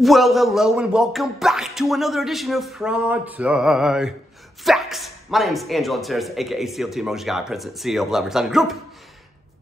Well, hello and welcome back to another edition of Friday Facts. My name is Angelo Datseris, aka CLT Mortgage Guy, President CEO of Leverage Lending Group.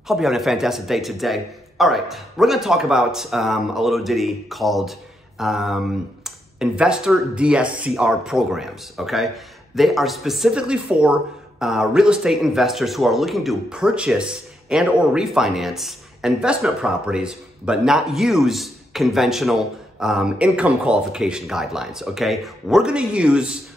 Hope you're having a fantastic day today. All right, we're going to talk about um, a little ditty called um, Investor DSCR programs. Okay, they are specifically for uh, real estate investors who are looking to purchase and or refinance investment properties, but not use conventional um, income qualification guidelines, okay? We're gonna use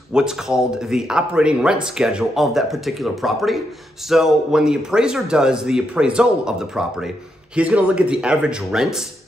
what's called the operating rent schedule of that particular property. So when the appraiser does the appraisal of the property, he's gonna look at the average rents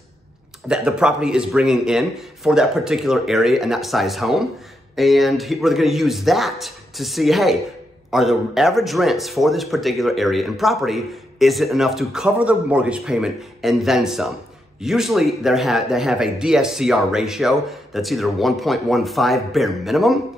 that the property is bringing in for that particular area and that size home. And he, we're gonna use that to see, hey, are the average rents for this particular area and property, is it enough to cover the mortgage payment and then some? Usually they have, they have a DSCR ratio that's either 1.15 bare minimum,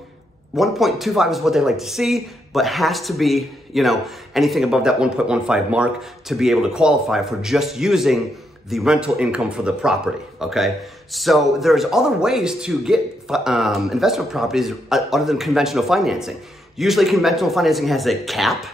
1.25 is what they like to see, but has to be, you know, anything above that 1.15 mark to be able to qualify for just using the rental income for the property, okay? So there's other ways to get um, investment properties other than conventional financing. Usually conventional financing has a cap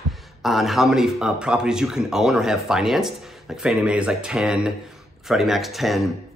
on how many uh, properties you can own or have financed. Like Fannie Mae is like 10, Freddie Mac's 10.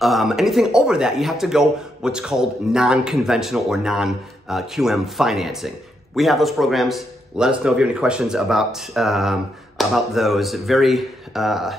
Um, anything over that, you have to go what's called non-conventional or non-QM financing. We have those programs. Let us know if you have any questions about um, about those. Very uh,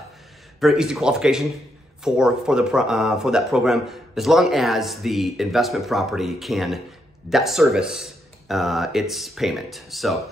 very easy qualification for for the uh, for that program, as long as the investment property can debt service uh, its payment. So,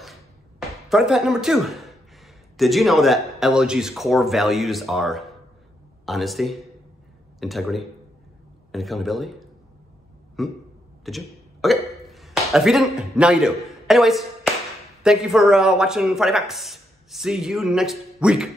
Friday fact number two: Did you know that LLG's core values are honesty, integrity, and accountability? Hmm? Did you? Okay. If you didn't, now you do. Anyways, thank you for uh, watching Friday Facts. See you next week.